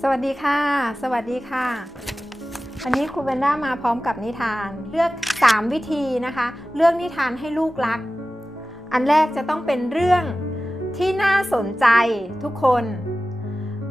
สวัสดีค่ะ สวัสดีค่ะ วันนี้ครูเบนด้ามาพร้อมกับนิทาน เลือก 3 วิธีนะคะ เลือกนิทานให้ลูกรัก อันแรกจะต้องเป็นเรื่องที่น่าสนใจทุกคน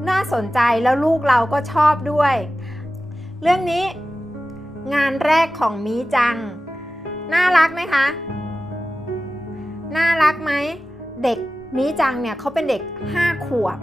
น่าสนใจแล้วลูกเราก็ชอบด้วย เรื่องนี้ งานแรกของมีจัง น่ารักไหมคะ น่ารักไหม เด็กมีจังเนี่ยเขาเป็นเด็ก 5 ขวบ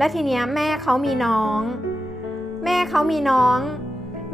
และทีเนี้ยแม่เขามีน้อง แม่เขามีน้อง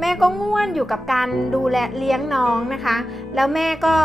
แม่ก็ง่วนอยู่กับการดูแลเลี้ยงน้องนะคะ แล้วแม่ก็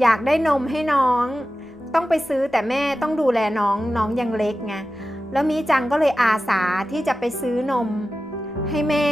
อยากได้นมให้น้อง ต้องไปซื้อแต่แม่ต้องดูแลน้องน้องยังเล็กไงแล้วมีจังก็เลยอาสาที่จะไปซื้อนมให้แม่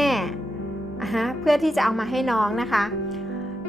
ฮะเพื่อที่จะเอามาให้น้องนะคะ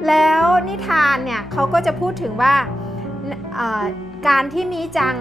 แล้วนิทานเนี่ยเขาก็จะพูดถึงว่าการที่มีจัง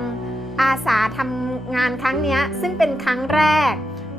อาสาทำงานครั้งนี้ซึ่งเป็นครั้งแรก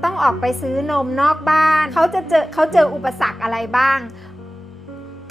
ต้องออกไปซื้อนมนอกบ้าน เขาจะเจอเขาเจออุปสรรคอะไรบ้าง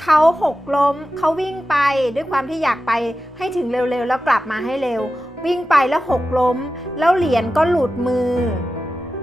เขาหกล้มเขาวิ่งไปด้วยความที่อยากไปให้ถึงเร็วๆ แล้วกลับมาให้เร็ว วิ่งไปแล้วหกล้ม แล้วเหรียญก็หลุดมือ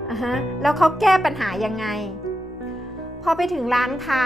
อะฮะแล้วเขาแก้ปัญหายังไง พอไปถึงร้านค้า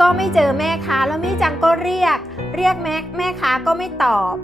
ก็ไม่เจอแม่ค้าแล้วมีจังก็เรียก เรียกแม่แม่ค้าก็ไม่ตอบ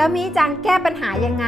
แล้วมีจังแก้ปัญหายังไง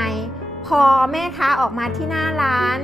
พอแม่ค้าออกมาที่หน้าร้าน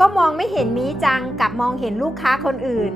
ก็มองไม่เห็นมีจังกับมองเห็นลูกค้าคนอื่น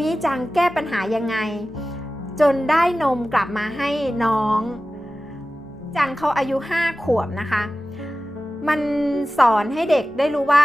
มีจังแก้ปัญหายังไง จนได้นมกลับมาให้น้อง จังเขาอายุห้าขวบนะคะ มันสอนให้เด็กได้รู้ว่า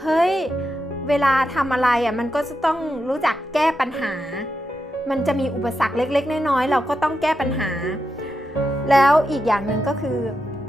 เฮ้ย เวลาทำอะไรอะมันก็จะต้องรู้จักแก้ปัญหา มันจะมีอุปสรรคเล็ก ๆ น้อยๆเราก็ต้องแก้ปัญหา แล้วอีกอย่างหนึ่งก็คือ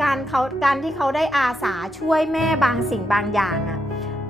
การเขาการที่เขาได้อาสาช่วยแม่บางสิ่งบางอย่างอะ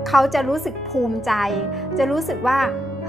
เขาจะรู้สึกภูมิใจ จะรู้สึกว่า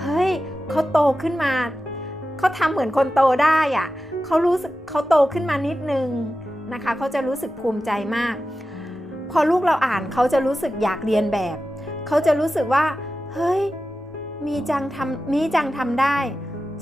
เฮ้ยเขาโตขึ้นมาเขาทำเหมือนคนโตได้อะเขารู้สึกเขาโตขึ้นมานิดนึงนะคะเขาจะรู้สึกภูมิใจมาก พอลูกเราอ่านเขาจะรู้สึกอยากเรียนแบบ เขาจะรู้สึกว่า เฮ้ย มีจังทำมีจังทำได้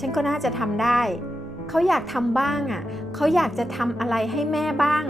ฉันก็น่าจะทำได้ เขาอยากทำบ้างอะเขาอยากจะทำอะไรให้แม่บ้าง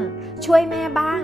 ช่วยแม่บ้าง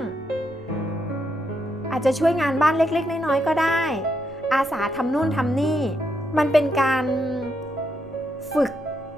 อาจจะช่วยงานบ้านเล็ก ๆ น้อยๆก็ได้ อาสาทำนู่นทำนี่ มันเป็นการฝึก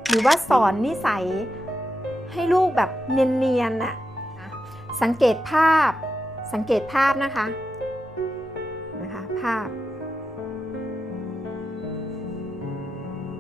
หรือว่าสอนนิสัย ให้ลูกแบบเนียนๆน่ะสังเกตภาพ สังเกตภาพนะคะนะคะ ภาพ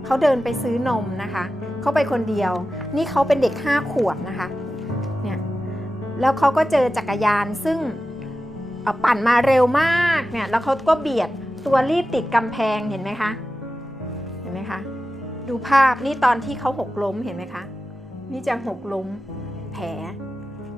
เขาเดินไปซื้อนมนะคะ เขาไปคนเดียว นี่เขาเป็นเด็กห้าขวบนะคะเนี่ยแล้วเขาก็เจอจักรยานซึ่งปั่นมาเร็วมากเนี่ยแล้วเขาก็เบียดตัวรีบติดกำแพงเห็นไหมคะเห็นไหมคะดูภาพนี่ตอนที่เขาหกล้มเห็นไหมคะนี่จังหกล้มแผล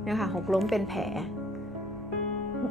เนี่ยค่ะหกล้มเป็นแผล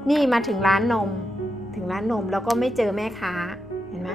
นี่มาถึงร้านนม ถึงร้านนมแล้วก็ไม่เจอแม่ค้าเห็นไหม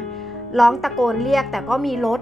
ร้องตะโกนเรียกแต่ก็มีรถ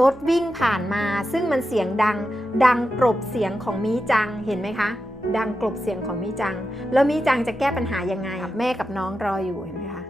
รถวิ่งผ่านมา ซึ่งมันเสียงดัง ดังกลบเสียงของมีจังเห็นไหมคะ ดังกลบเสียงของมีจัง แล้วมีจังจะแก้ปัญหายังไง แม่กับน้องรออยู่เห็นไหมคะ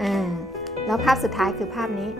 อ่าแล้วภาพสุดท้ายคือภาพนี้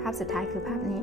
ภาพสุดท้ายคือภาพนี้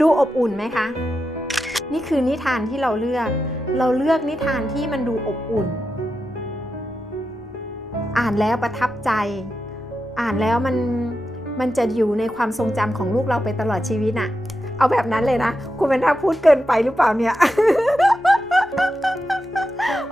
ดูอบอุ่นไหมคะ นี่คือนิทานที่เราเลือก เราเลือกนิทานที่มันดูอบอุ่น อ่านแล้วประทับใจ อ่านแล้วมัน มันจะอยู่ในความทรงจำของลูกเราไปตลอดชีวิตน่ะ เอาแบบนั้นเลยนะ คุณเป็นท่าพูดเกินไปหรือเปล่าเนี่ย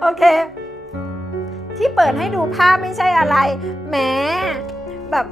โอเค ที่เปิดให้ดูภาพไม่ใช่อะไร แหม แบบ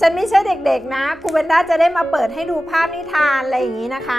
ฉันไม่ใช่เด็กๆนะครูเบนด้าจะได้มาเปิดให้ดูภาพนิทานอะไรอย่างนี้นะคะ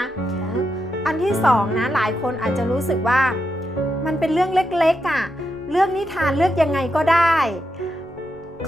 อันที่สองนะหลายคนอาจจะรู้สึกว่า มันเป็นเรื่องเล็กๆอะ่ะ เรื่องนิทานเลือกยังไงก็ได้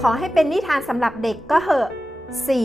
ขอให้เป็นนิทานสำหรับเด็กก็เหอะ สี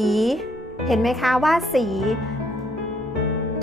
เห็นไหมคะว่าสี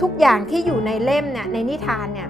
ทุกอย่างที่อยู่ในเล่มเนี่ยในนิทานเนี่ย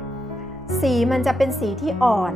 สีมันจะเป็นสีที่อ่อน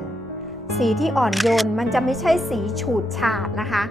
สีที่อ่อนโยนมันจะไม่ใช่สีฉูดฉาดนะคะ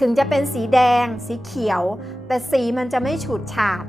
ถึงจะเป็นสีแดง สีเขียว แต่สีมันจะไม่ฉูดฉาด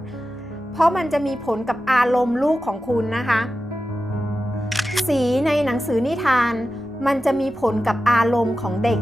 เพราะมันจะมีผลกับอารมณ์ลูกของคุณนะคะ สีในหนังสือนิทานมันจะมีผลกับอารมณ์ของเด็ก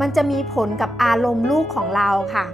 มันจะมีผลกับอารมณ์ลูกของเราค่ะ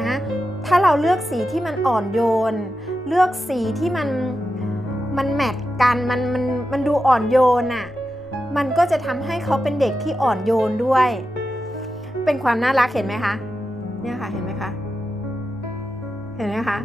นะถ้าเราเลือกสีที่มันอ่อนโยน เลือกสีที่มันมันแมทกันมันมันมันดูอ่อนโยนอะ่ะมันก็จะทำให้เขาเป็นเด็กที่อ่อนโยนด้วย เป็นความน่ารักเห็นไหมคะเนี่ยค่ะเห็นไหมคะเห็นไหมคะ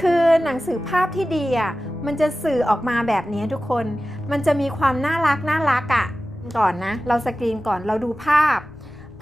คือหนังสือภาพที่ดีอะมันจะสื่อออกมาแบบนี้ทุกคน มันจะมีความน่ารักน่ารักอะก่อนนะ เราสกรีนก่อนเราดูภาพ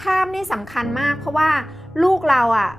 ภาพนี่สำคัญมาก เพราะว่าลูกเราอะ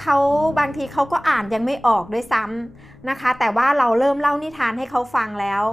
เขาบางทีเขาก็อ่านยังไม่ออกด้วยซ้ำนะคะ แต่ว่าเราเริ่มเล่านิทานให้เขาฟังแล้ว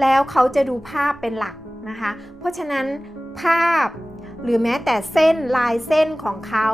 แล้วเขาจะดูภาพเป็นหลักนะคะ เพราะฉะนั้นภาพหรือแม้แต่เส้นลายเส้นของเขา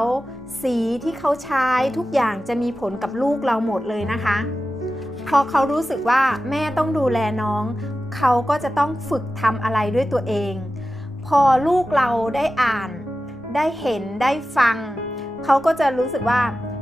สีที่เขาใช้ทุกอย่างจะมีผลกับลูกเราหมดเลยนะคะ พอเขารู้สึกว่าแม่ต้องดูแลน้อง เขาก็จะต้องฝึกทำอะไรด้วยตัวเอง พอลูกเราได้อ่าน ได้เห็นได้ฟัง เขาก็จะรู้สึกว่า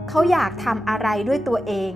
เขาอยากทำอะไรด้วยตัวเอง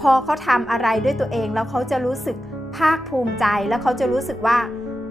พอเขาทำอะไรด้วยตัวเองแล้วเขาจะรู้สึกภาคภูมิใจแล้วเขาจะรู้สึกว่า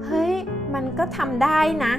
เฮ้ย มันก็ทำได้นะ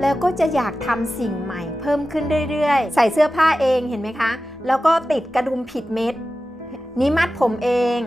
แล้วก็จะอยากทำสิ่งใหม่ เพิ่มขึ้นเรื่อยๆ ใส่เสื้อผ้าเองเห็นไหมคะ แล้วก็ติดกระดุมผิดเม็ดนี่มัดผมเอง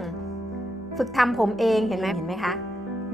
ฝึกทำผมเองเห็นไหมเห็นไหมคะ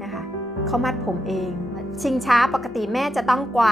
นะคะเขามัดผมเอง ชิงช้าปกติแม่จะต้องไกว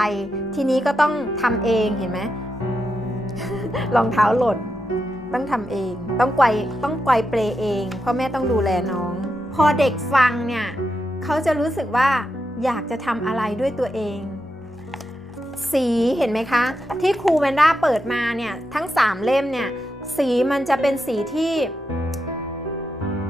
ทีนี้ก็ต้องทำเองเห็นไหมรองเท้าหล่นต้องทำเอง ต้องไกวต้องไกวเปลเองเพราะแม่ต้องดูแลน้อง พอเด็กฟังเนี่ยเขาจะรู้สึกว่าอยากจะทำอะไรด้วยตัวเอง สีเห็นไหมคะ ที่ครูแวนด้าเปิดมาเนี่ยทั้ง 3 เล่มเนี่ยสีมันจะเป็นสีที่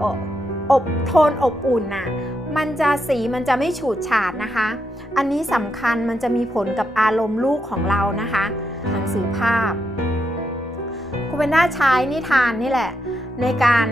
อบอบโทนอบอุ่นน่ะ มันจะสีมันจะไม่ฉูดฉาดนะคะ อันนี้สำคัญมันจะมีผลกับอารมณ์ลูกของเรานะคะ หนังสือภาพครูเวนด้าใช้นิทานนี่แหละ ในการ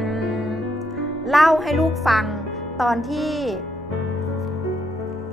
เล่าให้ลูกฟังตอนที่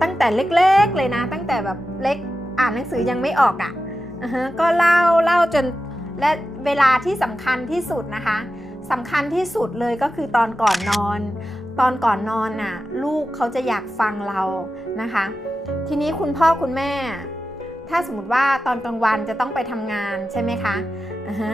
ตั้งแต่เล็กๆเลยนะ ตั้งแต่แบบเล็กอ่านหนังสือยังไม่ออกอะ่ะอือฮะก็เล่าเล่าจนและเวลาที่สำคัญที่สุดนะคะสำคัญที่สุดเลยก็คือตอนก่อนนอน ตอนก่อนนอนน่ะลูกเขาจะอยากฟังเรานะคะ ทีนี้คุณพ่อคุณแม่ ถ้าสมมติว่าตอนกลางวันจะต้องไปทำงานใช่ไหมคะอือฮะ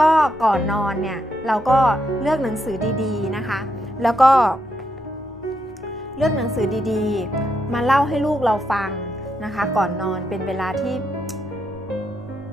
ก็ก่อนนอนเนี่ยเราก็เลือกหนังสือดีๆนะคะ แล้วก็ เลือกหนังสือดีๆ มาเล่าให้ลูกเราฟังนะคะ ก่อนนอนเป็นเวลาที่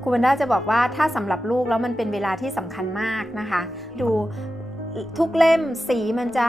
ครูบันดาจะบอกว่าถ้าสำหรับลูกแล้วมันเป็นเวลาที่สำคัญมากนะคะ ดูทุกเล่มสีมันจะ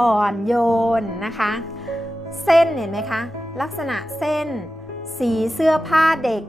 อ่อนโยนนะคะ เส้นเห็นไหมคะ ลักษณะเส้น สีเสื้อผ้าเด็ก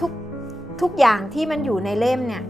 ทุกทุกอย่างที่มันอยู่ในเล่มเนี่ย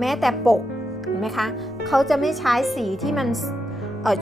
แม้แต่ปกเห็นไหมคะเขาจะไม่ใช้สีที่มัน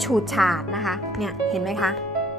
ฉูดฉาดนะคะเนี่ยเห็นไหมคะ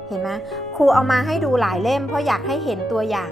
เห็นไหมครูเอามาให้ดูหลายเล่ม เพราะอยากให้เห็นตัวอย่าง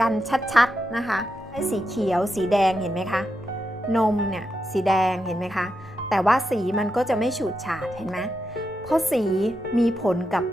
กันชัดๆนะคะสีเขียวสีแดงเห็นไหมคะนมเนี่ยสีแดงเห็นไหมคะ แต่ว่าสีมันก็จะไม่ฉูดฉาดเห็นไหมเพราะสีมีผลกับ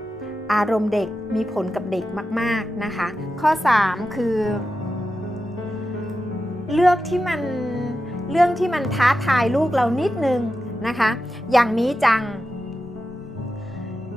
อารมณ์เด็กมีผลกับเด็กมาก ๆนะคะ ข้อ 3 คือ เลือกที่มันเรื่องที่มันท้าทายลูกเรานิดนึงนะคะ อย่างมีจัง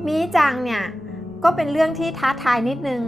มีจังเนี่ยก็เป็นเรื่องที่ท้าทายนิดนึง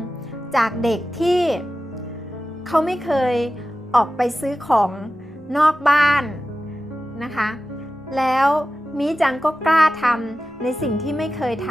จากเด็กที่เขาไม่เคยออกไปซื้อของนอกบ้านนะคะ แล้วมีจังก็กล้าทำในสิ่งที่ไม่เคยท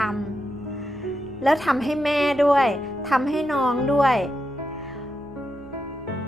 ำแล้วทำให้แม่ด้วยทำให้น้องด้วย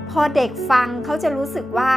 พอเด็กฟังเขาจะรู้สึกว่า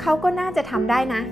เขาก็น่าจะทำได้นะ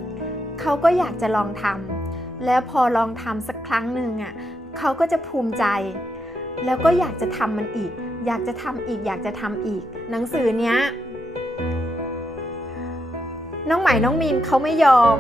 เขาก็อยากจะลองทำแล้วพอลองทำสักครั้งหนึ่งอะเขาก็จะภูมิใจ แล้วก็อยากจะทำมันอีก อยากจะทำอีก อยากจะทำอีก หนังสือเนี้ย น้องใหม่น้องมีนเขาไม่ยอม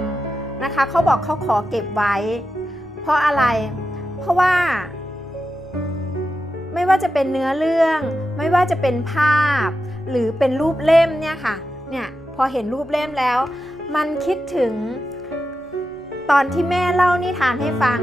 นะคะเขาบอกเขาขอเก็บไว้ เพราะอะไร เพราะว่า ไม่ว่าจะเป็นเนื้อเรื่อง ไม่ว่าจะเป็นภาพ หรือเป็นรูปเล่มเนี่ยค่ะเนี่ยพอเห็นรูปเล่มแล้ว มันคิดถึง ตอนที่แม่เล่านิทานให้ฟัง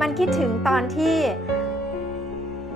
มันคิดถึงตอนที่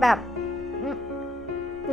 แบบ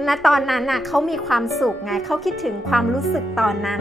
ณตอนนั้นน่ะเขามีความสุขไงเขาคิดถึงความรู้สึกตอนนั้น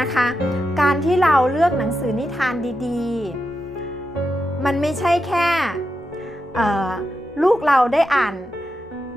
นะคะ การที่เราเลือกหนังสือนิทานดีๆ มันไม่ใช่แค่ลูกเราได้อ่าน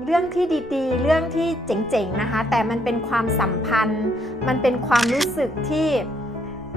เรื่องที่ดีๆ เรื่องที่เจ๋งๆนะคะ แต่มันเป็นความสัมพันธ์ มันเป็นความรู้สึกที่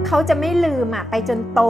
เขาจะไม่ลืมอะไปจนโต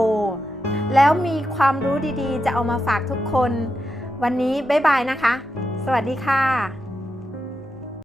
แล้วมีความรู้ดีๆ จะเอามาฝากทุกคน วันนี้บ๊ายบายนะคะ สวัสดีค่ะ